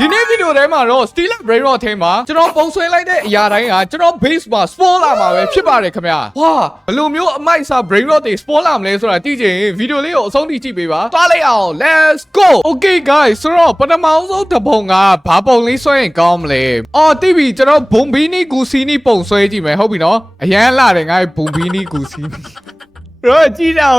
ဒီနေ့ဗီဒီယိုထဲမှာတော့ Steel Brain Rot ထဲမှာကျွန်တော်ပုံဆွဲလိုက်တဲ့အရာတိုင်းကကျွန်တော် base မှာ spawn လာမှာပဲဖြစ်ပါတယ်ခင်ဗျာ။ဟာဘယ်လိုမျိုးအမိုက်စာ Brain Rot တွေ spawn လာမလဲဆိုတာသိချင်ရင်ဗီဒီယိုလေးကိုအဆုံးထိကြည့်ပေးပါ။သွားလိုက်အောင် let's go okay guys ဆိုတော့ပထမဆုံးတစ်ပုံကဘာပုံလေးဆွဲရင်ကောင်းမလဲ။အော်တိပြီကျွန်တော်ဘုံဘီနီဂူစီနီပုံဆွဲကြည့်မယ်ဟုတ်ပြီနော်။အရန်လာတယ်ငါဘုံဘီနီဂူစီနီ။ရောကြည့်ကြအော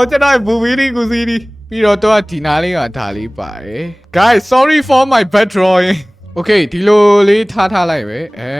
င်ကျွန်တော်ဘူဗီဒီကူစီဒီ ပြီးတော့တော့ဒီနာလေးကဒါလေးပါတယ် guys sorry for my bad drawing okay ဒီလိုလေးထားထားလိုက်ပဲအဲ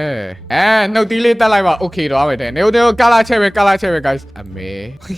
အဲနှုတ်သီးလေးတက်လိုက်ပါ okay တော့ပဲတဲ့နေဦးတော့ကာလာချက်ပဲကာလာချက်ပဲ guys အမေ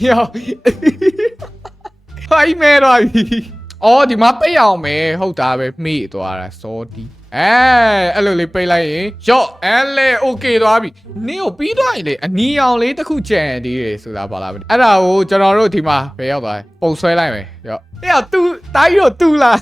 ယောဟိုင်းမဲတော့အော်ဒီမှာပိတ်အောင်မယ်ဟုတ်တာပဲမိသွားတာ sorry အဲအဲ့လိုလေးပိတ်လိုက်ရင်ရော့အဲလေ okay သွားပြီနင်းကိုပြီးသွားရင်လေအနီအောင်လေးတစ်ခုကြံသေးတယ်ဆိုတာပါလားအဲ့ဒါကိုကျွန်တော်တို့ဒီမှာဘယ်ရောက်သွားလဲပုံဆွဲလိုက်မယ်ရော့အဲ့တော့ तू တိုင်းရော तू လား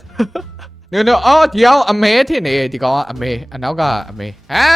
နော်နော်အော်ဒီအောင်အမဲထင်နေဒီကောင်ကအမဲအနောက်ကအမဲအာ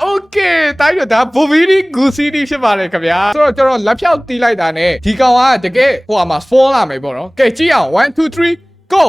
โอเคတိုင်းရတာဘူဗီဒီဂူစီဒီဖြစ်ပါတယ်ခင်ဗျာဆိုတော့ကျွန်တော်လက်ဖြောက်တီးလိုက်တာ ਨੇ ဒီကောင်ကတကယ်ဟိုမှာ spawn လာမယ်ပေါ့နော်ကဲကြည့်အောင်1 2 3 go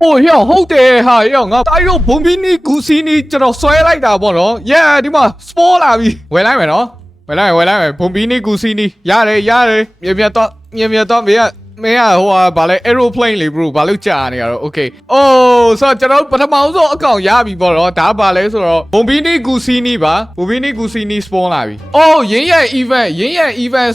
โอ้ยဟောဟုတ်တယ်ဟာရောငါတိုင်းရဘုံဘီနီဂူစီနီကျွန်တော်ဆွဲလိုက်တာပေါ့နော် yeah ဒီမှာ spawn လာပြီဝယ်လိုက်မယ်နော်ဝယ်လိုက်မယ်ဝယ်လိုက်မယ်ဘုံဘီနီဂူစီနီရတယ်ရတယ်မြင်မြတ်တော့မြင်မြတ်တော့မင်းက မင်းကဟိုဟာဗာလဲ aeroplane လေ bro ဘာလို့ကြာနေရတော့ okay အိုးဆိုတော့ကျွန်တော်ပထမဆုံးအကောင့်ရပြီပေါ့တော့ဒါဗာလဲဆိုတော့ဘုံဘီနီဂူစီနီပါဘုံဘီနီဂူစီနီ spawn လာပြီအိုးရင်းရဲ့ event ရင်းရဲ့ event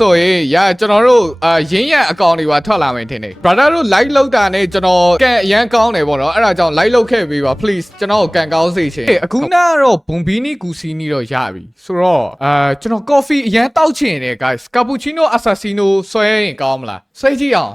ဆိုရင်ရကျွန်တော်တို့အာရင်းရဲ့အကောင့်တွေပါထွက်လာမယ်ထင်တယ် brother တို့ live လောက်တာနဲ့ကျွန်တော်ကန်အရန်ကောင်းတယ်ပေါ့နော်အဲ့ဒါကြောင့် live လောက်ခဲ့ပေးပါ please ကျွန်တော်ကိုကန်ကောင်းစေချင်အခုနကတော့ဘုံဘီနီဂူစီနီတော့ရပြီဆိုတော့အာကျွန်တော် coffee အရန်တောက်ချင်တယ် guys cappuccino assassino ဆွဲရင်ကောင်းမလားဆွဲကြည့်အောင်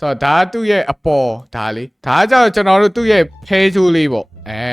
ဆိုတော့ဒါကသူ့ရဲ့အပေါ်ဒါလေးဒါကကြောင့်ကျွန်တော်တို့သူ့ရဲ့ဖဲချိုးလေးပေါ့အဲ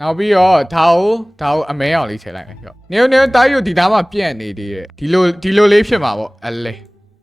နောက်ပြီးတော့ဒါကိုဒါကိုအမဲအောင်လေးထည့်လိုက်မယ်ရောနေနေတားယူဒီသားမှာပြန့်နေသေးတယ်ဒီလိုဒီလိုလေးဖြစ်မှာပေါ့အလဲ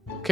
โอเค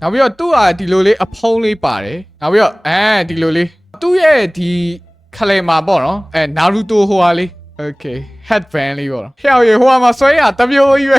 နောက်ပြီးတော့သူ့ဟာဒီလိုလေးအဖုံးလေးပါတယ်နောက်ပြီးတော့အဲဒီလိုလေးသူ့ရဲ့ဒီခလေမှာပေါ့နော်အဲနာရူတိုဟိုဟာလေးโอเค headband လေးပေါ့နော်ဟဲ့ရေဟိုဟာမှာဆွဲရတပြိုးကြီးပဲ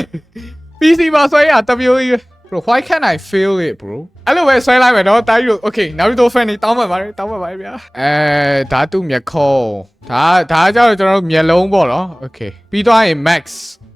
PC မှာဆွဲရတပြိုးကြီးပဲ bro why can't i feel it bro အဲ့လိုပဲဆွဲလိုက်မယ်နော်တာယူ okay နောက်တော့ fan နေတောင်းမှပါတယ်တောင်းမှပါတယ်ဗျာအဲဒါသူမျက်ခုံးဒါဒါကြတော့ကျွန်တော်တို့မျက်လုံးပေါ့နော် okay ပြီးသွားရင် max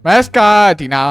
max ကဒီနာ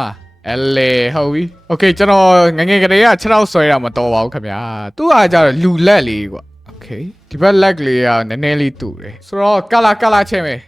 အဲ့လေဟုတ်ပြီ okay ကျွန်တော်ငငယ်ကလေးက6တော့ဆွဲတာမတော်ပါဘူးခင်ဗျာသူကကြတော့လူလက်လေးကွာ okay ဒီဘက်လက်လေးကနည်းနည်းလေးတူတယ်ဆိုတော့ကလာကလာချက်မယ်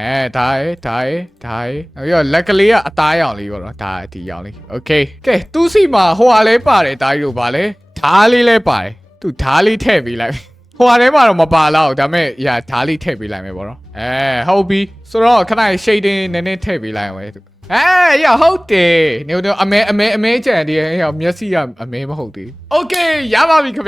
အဲဒါရဒါရဒါရနောက်ပြီးတော့လက်ကလေးကအသားရောင်လေးပေါ့နော်ဒါဒီရောင်လေးโอเคကဲသူ့စီမှာဟိုဟာလေးပါတယ်ဒါကြီးတို့ပါလေဓားလေးလည်းပါတယ်သူဓားလေးထည့်ပေးလိုက်ဟိုဟာထဲမှာတော့မပါတော့ဒါပေမဲ့ရာဓားလေးထည့်ပေးလိုက်မယ်ပေါ့နော်အဲဟုတ်ပြီဆိုတော့ခဏ shading နည်းနည်းထည့်ပေးလိုက်အောင်ပဲသူ အဲရဟုတ်တယ်နေတော့အမဲအမဲအမဲကြံတည်းဟဲ့မျက်စိကအမဲမဟုတ်သေးโอเคရပါပြီခင်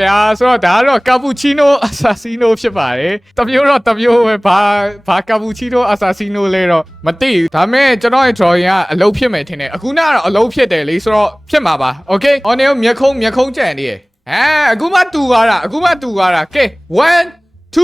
ဗျာဆိုတော့ဒါကတော့ကာပူချီနိုအဆာစီနိုဖြစ်ပါတယ်တမျိုးတော့တမျိုးပဲဘာဘာကာပူချီနိုအဆာစီနိုလဲတော့မသိဘူးဒါပေမဲ့ကျွန်တော်ရဲ့ drawing ကအလုံးဖြစ်မယ်ထင်တယ်အခုနကတော့အလုံးဖြစ်တယ်လေဆိုတော့ဖြစ်မှာပါโอเคအော်နေမျက်ခုံးမျက်ခုံးကြံတည်းအဲအခုမှတူသွားတာအခုမှတူသွားတာကဲ1 2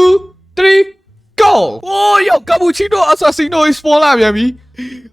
3 go အိုးယောကာပူချီနိုအဆာစီနို spawn လာပြန်ပြီ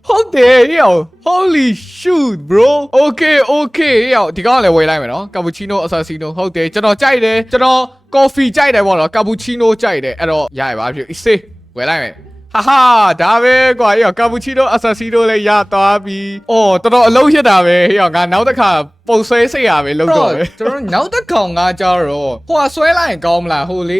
ဟုတ်တယ်ယော holy shoot bro okay okay ယောဒီကောင်လည်းဝယ်လိုက်မယ်နော်ကာပူချီနိုအဆာစီနိုဟုတ်တယ်ကျွန်တော်ကြိုက်တယ်ကျွန်တော် coffee ကြိုက်တယ်ပေါ့နော်ကာပူချီနိုကြိုက်တယ်အဲ့တော့ရရပါဖြစ်အေးစေးဝယ်လိုက်မယ် ဟာဟာဒါပဲကွာယောကာပူချီနိုအဆာစီနိုလည်းရသွားပြီအော်တော်တော်အလုံးရတာပဲယောငါနောက်တစ်ခါပုံဆွဲစိတ်ရပဲလုံးတော့ပဲကျွန်တော်နောက်တစ်ခေါင်ကကြတော့ဟိုဟာဆွဲလိုက်ရင်ကောင်းမလားဟိုလေ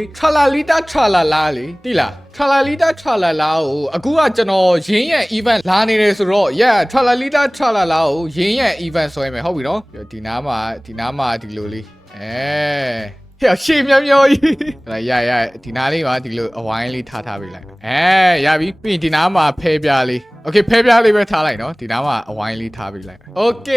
trala lita trala la လေတိလား trala lita trala la ကိုအခုကကျွန်တော်ရင်းရဲ့ event လာနေတယ်ဆိုတော့ yeah trala lita trala la ကိုရင်းရဲ့ event ဆွဲမယ်ဟုတ်ပြီနော်ဒီနားမှာဒီနားမှာဒီလိုလေးအဲ ဟဲ့ရှေ့မြောင်မြောင်ကြီးဟဲ့ရရဒီနားလေးပါဒီလိုအဝိုင်းလေးထားထားပေးလိုက်အဲရပြီပြီးရင်ဒီနားမှာဖဲပြားလေးโอเคဖဲပြားလေးပဲထားလိုက်နော်ဒီနားမှာအဝိုင်းလေးထားပေးလိုက်โอเค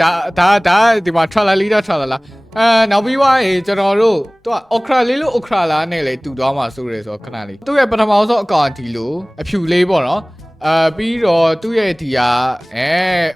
ဒါဒါဒါဒီမှာ trala lita trala la အဲနောက်ပြီးွားရင်ကျွန်တော်တို့သူက okra လေးလို့ okra လားနဲ့လေတူသွားမှာဆိုရဲဆိုတော့ခဏလေးသူ့ရဲ့ပထမဆုံးအကောင်ဒီလိုအဖြူလေးပေါ့နော် အာပြီးတော့သူ့ရဲ့ဒီဟာအဲ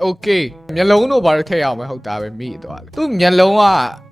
okay မျက်လုံးတို့ဘာလို့ထည့်ရအောင်မဟုတ်တာပဲမိသွားတယ်သူ့မျက်လုံးက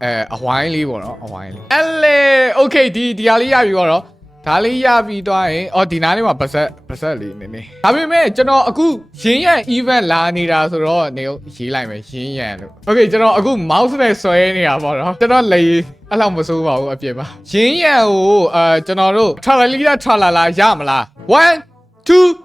အဲအဝိုင်းလေးပေါ့နော်အဝိုင်းလေးအဲ့လေ okay ဒီဒီဟာလေးရပြီပေါ့နော်ဒါလေးရပြီးသွားရင်အော်ဒီနားလေးမှာပါဆက်ပါဆက်လေးနည်းနည်းဒါပေမဲ့ကျွန်တော်အခုရင်းရန် event လာနေတာဆိုတော့နေရေးလိုက်မယ်ရင်းရန်လို့ okay ကျွန်တော်အခု mouse နဲ့ဆွဲနေတာပေါ့နော်ကျွန်တော်လေအဲ့လောက်မစိုးပါဘူးအပြင်မှာရင်းရန်ကိုအဲကျွန်တော်တို့ tralala tralala ရမလား1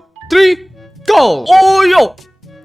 go အိုးယော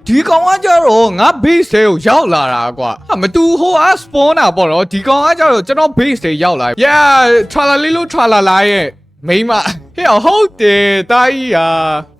ဒီကောင်ကကြတော့ငါ base ထဲကိုရောက်လာတာကွာဟာမတူဟိုအား spawner ပေါ့နော်ဒီကောင်ကကြတော့ကျွန်တော် base ထဲရောက်လာ yeah trala လေးလို့ trala လာရဲ့မိမဟဲ့ဟုတ်တယ်တာကြီးဟာ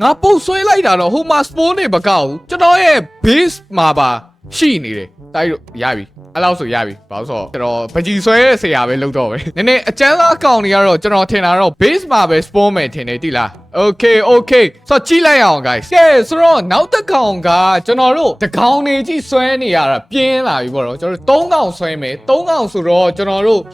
ငါပုတ်ဆွဲလိုက်တာတော့ဟိုမှာ spawn နေမကောက်ဘူးကျွန်တော်ရဲ့ base မှာပါ ရှိနေတယ်တာကြီးတို့ရပြီအဲ့လောက်ဆိုရပြီဘာလို့ဆိုတော့ကျွန်တော်ပကြီးဆွဲတဲ့ဆရာပဲလုပ်တော့ပဲနည်းနည်းအကျန်းသားအကောင်တွေကတော့ကျွန်တော်ထင်တာတော့ base မှာပဲ spawn မယ်ထင်တယ်တိလား okay okay ဆိုတော့ကြည့်လိုက်အောင် guys ကဲဆိုတော့နောက်တစ်ကောင်ကကျွန်တော်တို့တကောင်နေကြည့်ဆွဲနေရတာပြင်းလာပြီပေါ့တော့ကျွန်တော်တို့၃ကောင်ဆွဲမယ်၃ကောင်ဆိုတော့ကျွန်တော်တို့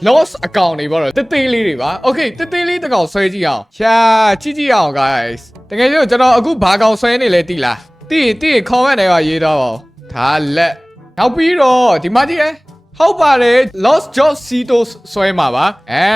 loss အကောင်တွေပေါ့တော့တေးသေးလေးတွေပါ okay တေးသေးလေးတစ်ကောင်ဆွဲကြည့်အောင်ရှာကြည့်ကြည့်အောင် guys တကယ်လို့ကျွန်တော်အခုဘာကောင်ဆွဲနေလဲတိလားတိတိ comment တွေကရေးတော့ပါဦး ဒါလက်နောက်ပြီးတော့ဒီမှာကြည့်ရဲဟုတ်ပါတယ် lost job cetos ဆွဲမှာပါအဲ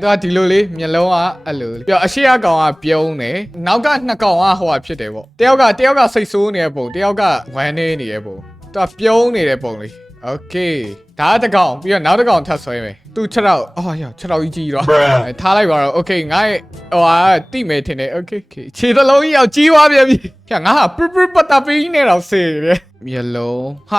သူကဒီလိုလေးမျက်လုံးကအဲ့လိုပြီးတော့အရှိရကောင်ကပြုံးတယ်နောက်ကနှစ်ကောင်ကဟိုဟာဖြစ်တယ်ပေါ့တယောက်ကတယောက်ကစိတ်ဆိုးနေတဲ့ပုံတယောက်ကဝမ်းနေနေတဲ့ပုံသူကပြုံးနေတဲ့ပုံလေး Okay ဒါကတစ်ကောင်ပြီးတော့နောက်တစ်ကောင်ထပ်ဆွဲမယ်သူ6တော့အော်ရ6တော့ကြီးကြီးတော့အဲထားလိုက်ပါတော့ Okay ငါ့ရဲ့ဟိုဟာတိမယ်ထင်တယ် Okay okay ခြေသလုံးကြီးအောင်ကြီးသွားပြန်ပြီခါငါဟာပရပရပတ်တာပေးနေတော့စေတယ် မျက်လုံးဟာ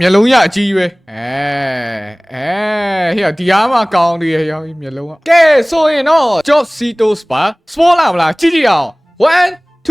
မျက်လုံးရအကြီးပဲအဲအဲဟေ့ဒီအားမကောင်းသေးရဲ့ရောမျက်လုံးကကဲဆိုရင်တော့ Job Cetos ပါ small လာမလားကြည့်ကြည့်အောင်1 2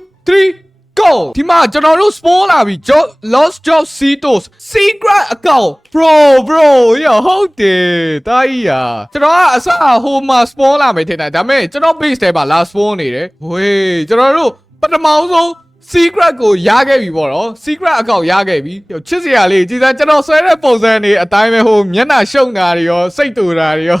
3 go ဒီမှာကျွန်တော်တို့ spawn လာပြီ job lost job cetos secret account bro bro ရဟုတ်တယ်တာကြီးอ่ะကျွန်တော်ကအစဟိုမှာ spawn လာမယ်ထင်တာဒါပေမဲ့ကျွန်တော် base ထဲမှာလာ spawn နေတယ်ဝေးကျွန်တော်တို့ပထမဆုံး secret ကိုရခဲ့ပြီပေါ့နော် secret account ရခဲ့ပြီဟိုချစ်စရာလေးကြည်စားကျွန်တော်ဆွဲတဲ့ပုံစံတွေအတိုင်းပဲဟိုမျက်နှာရှုံတာတွေရောစိတ်တူတာတွေရော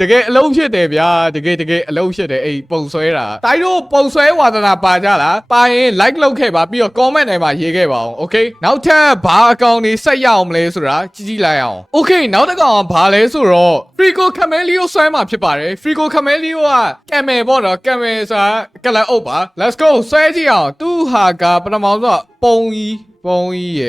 တကယ်အလုံးဖြစ်တယ်ဗျာတကယ်တကယ်အလုံးဖြစ်တယ်အဲ့ပုံဆွဲတာတိုင်းတို့ပုံဆွဲဝါသနာပါကြလားပါရင် like လုပ်ခဲ့ပါပြီးတော့ comment ထဲမှာရေးခဲ့ပါအောင် okay နောက်ထပ်ဘာအကောင့်တွေဆက်ရအောင်မလဲဆိုတာကြည့်ကြည့်လိုက်အောင် okay နောက်တစ်ကောင်ကဘာလဲဆိုတော့ Frico Camelio ဆွဲမှာဖြစ်ပါတယ် Frico Camelio က camel ပေါ့နော် camel ဆိုတာကလပ်အုပ်ပါ let's go ဆွဲကြည့်အောင်သူဟာကပထမဆုံးကပုံကြီးပုံကြီးရ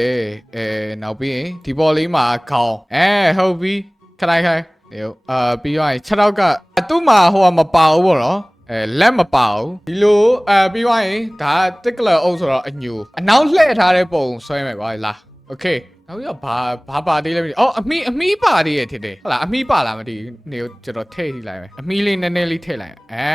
ယ်အဲနောက်ပြီးရင်ဒီပေါ်လေးမှာခေါင်းအဲဟုတ်ပြီခလိုက်ခိုင်းဟိုအာပြီးတော့6တောက်ကသူ့မှာဟိုကမပါဘူးပေါ့နော်အဲလက်မပါဘူးဒီလိုအဲပြီးသွားရင်ဒါတစ်ကလအုပ်ဆိုတော့အညူအနောက်လှည့်ထားတဲ့ပုံဆွဲမယ်ပါလားโอเคနောက်ပြီးတော့ဘာဘာပါသေးလဲမသိဘူးအော်အမီအမီပါသေးရဲ့ထစ်တယ်ဟုတ်လားအမီပါလားမသိဘူးနေကိုကျွန်တော်ထည့်ကြည့်လိုက်မယ်အမီလေးနည်းနည်းလေးထည့်လိုက်မယ်အဲ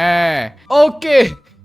โอเค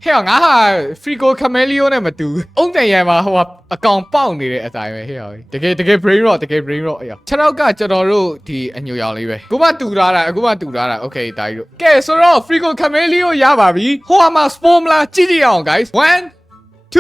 ဟဲ့ငါဟာ Frico Camelio နဲ့မတူဘူးအုံတန်ရံမှာဟိုကအကောင်ပေါက်နေတဲ့အတိုင်းပဲဟဲ့ဟောတကယ်တကယ် brain rot တကယ် brain rot အေး6ရောက်ကကျွန်တော်တို့ဒီအညိုရောင်လေးပဲအခုမှတူထားတာအခုမှတူထားတာ okay ဒါကြီးတို့ကဲဆိုတော့ Frico Camelio ရပါပြီဟိုမှာ spawn မလားကြည့်ကြည့်အောင် guys 1 2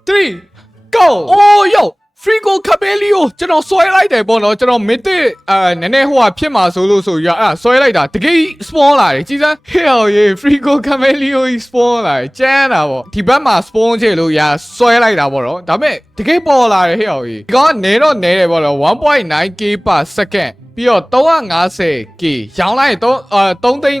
3 go အိုးယော Frico Camelio ကျွန်တော်ဆွဲလိုက်တယ်ပေါ့နော်ကျွန်တော်မစ်တစ်အာနည်းနည်းဟိုဟာဖြစ်မှာဆိုလို့ဆိုရအဲ့ဒါဆွဲလိုက်တာတကယ် spawn လာတယ်ကြည်စမ်း hell yeah Frico Camelio spawn လာတယ်ကျန်းတာပေါ့ဒီဘက်မှာ spawn ချေလို့ရဆွဲလိုက်တာပေါ့နော်ဒါပေမဲ့တကယ်ပေါ်လာတယ် hell yeah ဒီကောင်ကနေတော့နေတယ်ပေါ့နော် 1.9k per second ပြီးတော့ 350k ရောင်းလိုက်တော့အာ3သိန်း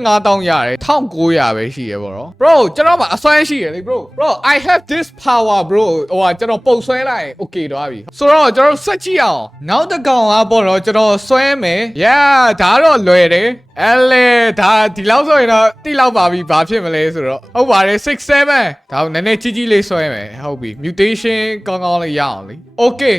5000ရတယ်1900ပဲရှိရပေါ့နော် bro ကျွန်တော်မှာအစွမ်းရှိရလေ bro bro i have this power bro ဟိုကကျွန်တော်ပုံဆွဲလိုက်ရင် okay တော့ပြီဆိုတော့ကျွန်တော်စက်ကြည့်အောင်နောက်တစ်ကောင်ကပေါ့နော်ကျွန်တော်ဆွဲမယ် yeah ဒါတော့လွယ်တယ်အဲလေဒါဒီလောက်ဆိုရင်တော့တိလောက်ပါပြီဘာဖြစ်မလဲဆိုတော့ဟုတ်ပါတယ်6 7ဒါနည်းနည်းကြီးကြီးလေးဆွဲမယ်ဟုတ်ပြီ mutation ကောင်းကောင်းလေးရအောင်လေ okay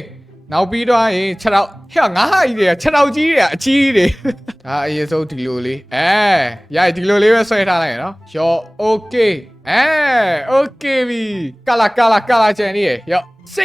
နောက်ပြီးတော့ရင်6တော့ဟဲ့ငါဟာကြီးတွေက6တော့ကြီးတွေအကြီးတွေဒါအရင်ဆုံးဒီလိုလေးအဲရဒီလိုလေးပဲဆွဲထားလိုက်ရနော်ရော okay အဲ okay ပြီကာလာကာလာကာလာချန်နေရရော6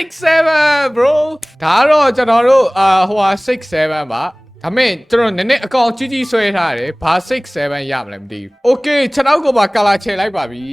7 bro ဒါတော့ကျွန်တော်တို့အာဟိုဟာ6 7ပါဒါမဲ့ကျွန်တော်နည်းနည်းအကောင်ကြီးကြီးဆွဲထားတယ်ဘာ6 7ရမလဲမသိဘူး okay 6တော့ကိုပါကာလာချယ်လိုက်ပါပြီ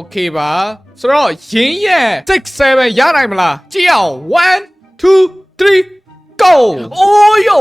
okay ပါဆိုတော့ရင်းရဲ့6 7ရနိုင်မလားကြည့်အောင်1 2 three, go! Oh yo!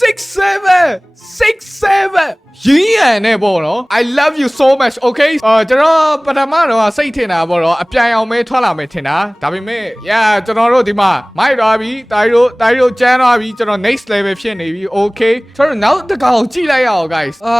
Six seven six seven ရင်းရံနဲ့ပေါ့နော် I love you so much okay အာကျွန်တော်ပထမတော့စိတ်ထင်တာပေါ့နော်အပြိုင်အောင်မဲထွက်လာမယ်ထင်တာဒါပေမဲ့ yeah ကျွန်တော်တို့ဒီမှာမိုက်သွားပြီတိုင်တို့တိုင်တို့ကျန်းသွားပြီကျွန်တော် next level ဖြစ်နေပြီ okay ကျွန်တော်နောက်တစ်ကောင်ကြည့်လိုက်ရအောင် guys အာ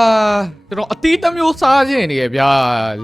ကျွန်တော်အတီးတစ်မျိုးစားခြင်းနေရဗျာ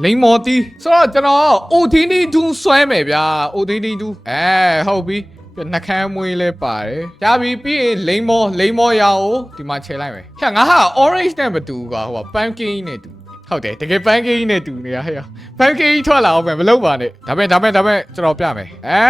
လိမ္မော်တီးဆိုတော့ကျွန်တော် OTD 2ဆွဲမယ်ဗျာ OTD 2အဲဟုတ်ပြီ ပြနှကန်းမွေးလဲပါတယ်။ရပြီပြီးရင်လိမ္မောလိမ္မောရအောင်ဒီမှာခြေလိုက်မယ်။ဟဲ့ငါဟာ orange နဲ့မတူဘူးကွာဟိုက pumpkin နဲ့တူဟုတ်တယ်တကယ် pancake နဲ့တူနေတာဟဲ့ pancake ထွက်လာအောင်မယ်မလုပ်ပါနဲ့ဒါပေမဲ့ဒါပေမဲ့ဒါပေမဲ့ကျွန်တော်ပြမယ်အဲ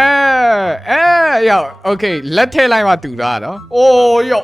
အဲယော okay လက်ထည့်လိုက်မှတူတာနော်အိုးယော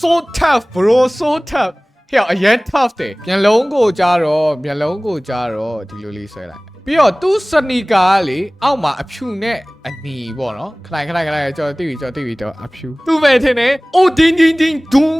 so tough bro so tough ဟဲ့အရင် tough တယ်မျက်လုံးကိုကြားတော့မျက်လုံးကိုကြားတော့ဒီလိုလေးဆွဲလိုက် ပြီးတော့သူ့စနီကာကလေအောက်မှာအဖြူနဲ့အနီပေါ့နော်ခဏခဏခဏကျွန်တော်သိပြီကျွန်တော်သိပြီတော့အဖြူသူ့ပဲထင်တယ်အိုးဒင်းဒင်းဒင်းဒုံ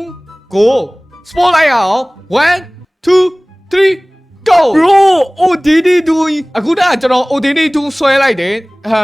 ကို sport လိုက်အောင်1 2 3 go bro အိုဒီဒီဒူအခုတည်းကကျွန်တော်အိုဒီဒီဒူဆွဲလိုက်တယ်ဟာ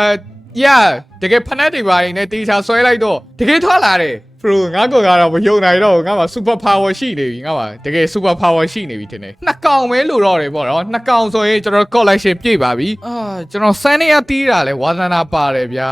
yeah တကယ်ဖနက်တွေပါနေတေချာဆွဲလိုက်တော့တကယ်ထွက်လာတယ် bro ငါကောကတော့မယုံနိုင်တော့ဘူးငါမှာ super power ရှိနေပြီငါမှာတကယ် super power ရှိနေပြီထင်တယ်နှစ်ကောင်ပဲလို့တော့တယ်ပေါ့နော်နှစ်ကောင်ဆိုရင်ကျွန်တော် collection ပြည့်ပါပြီအာကျွန်တော်စန်းနေရတီးတာလဲဝါသနာပါတယ်ဗျာ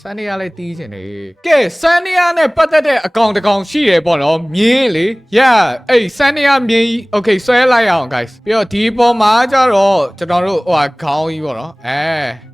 စန်းနေရလဲတီးချင်တယ်ကဲစန်းနေရနဲ့ပတ်သက်တဲ့အကောင်တစ်ကောင်ရှိတယ်ပေါ့နော်မြင်းလေ yeah အဲ့စန်းနေရမြင်းကြီး okay ဆွဲလိုက်အောင် guys ပြီးတော့ဒီပေါ်မှာကျတော့ကျွန်တော်တို့ဟိုဟာခေါင်းကြီးပေါ့နော်အဲ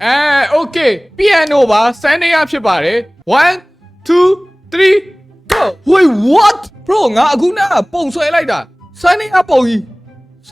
အဲ okay piano ပါစန်းနေရဖြစ်ပါတယ်1 2 3 go wait what bro ငါအခုနကပုံဆွဲလိုက်တာစန်းနေရပုံကြီးစ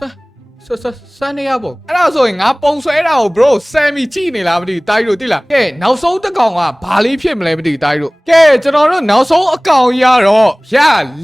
ဆဆဆန်းနေရပေါ့အဲ့ဒါဆိုရင်ငါပုံဆွဲတာကို bro ဆမ်မီကြည့်နေလားမသိတာကြီးတို့သိလားကဲနောက်ဆုံးတစ်ကောင်ကဘာလေးဖြစ်မလဲမသိတာကြီးတို့ကဲကျွန်တော်တို့နောက်ဆုံးအကောင်ရတော့ရ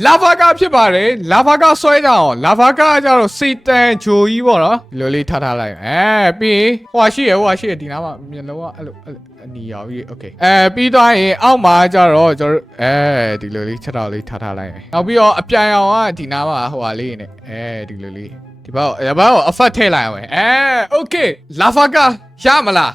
လာဗာကာဖြစ်ပါတယ်လာဗာကာဆွဲကြအောင်လာဗာကာကကျတော့စီတန်ဂျိုကြီးပေါ့နော်ဒီလိုလေးထားထားလိုက်အဲပြီးရင်ဟိုဟာရှိရဟိုဟာရှိရဒီနားမှာမျက်လုံးကအဲ့လိုအဲ့အနီရောင်ကြီး okay အဲပြီးသွားရင်အောက်မှာကျတော့ကျွန်တော်အဲဒီလိုလေးချက်တော်လေးထားထားလိုက်နောက်ပြီးတော့အပြန်အောင်ကဒီနားမှာဟိုဟာလေးနေအဲဒီလိုလေး ဒီဘောက်ဒီဘောက်အဖတ်ထည့်လိုက်အောင်အဲโอเคလာဖာကရမလား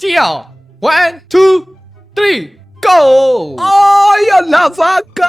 ကြည့်အောင်1 2 3 go အော်ရလာဖာက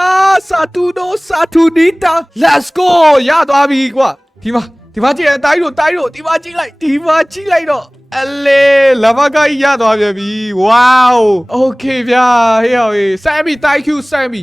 စာတူဒိုစာတူနီတာ let's go ရသွားပြီကွာဒီမှာဒီမှာကြည့်ရတိုင်းတို့တိုင်းတို့ဒီမှာကြည့်လိုက်ဒီမှာကြည့်လိုက်တော့အလေလာဖာကကြီးရသွားပြန်ပြီ wow okay ဗျာဟေးဟေး Sammy thank you Sammy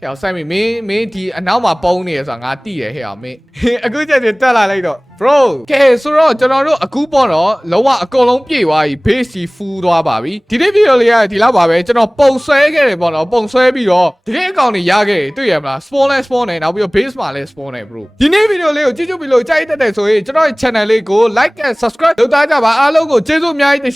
ဟဲ့ဆိုင်မင်းမင်းမင်းဒီအနောက်မှာပုံနေရဆိုတာငါတိတယ်ဟဲ့အောင်မင်းအခုချက်ချင်းတက်လာလိုက်တော့ bro ကဲဆိုတော့ကျွန်တော်တို့အခုပေါ့တော့လုံးဝအကုန်လုံးပြည့်သွားပြီ base ကြီးဖူးသွားပါပြီဒီနေ့ဗီဒီယိုလေးကဒီလောက်ပါပဲကျွန်တော်ပုံဆွဲခဲ့တယ်ပေါ့နော်ပုံဆွဲပြီးတော့တကယ်အကောင့်တွေရခဲ့တယ်တွေ့ရမလား spawn လဲ spawn နေနောက်ပြီးတော့ base မှာလဲ spawn နေ bro ဒီနေ့ဗီဒီယိုလေးကိုကြည့်ကြည့်ပြီးလို့ကြိုက်တတ်တယ်ဆိုရင်ကျွန်တော်ရဲ့ channel လေးကို like and subscribe လုပ်သားကြပါအားလုံးကိုကျေးဇူးအများကြီးတင်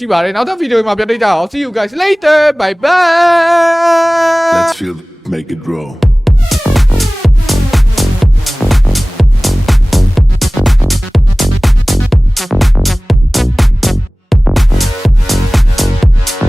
ရှိပါတယ်နောက်ထပ်ဗီဒီယိုမှာပြန်တွေ့ကြအောင် see you guys later bye bye Let's feel, make it grow.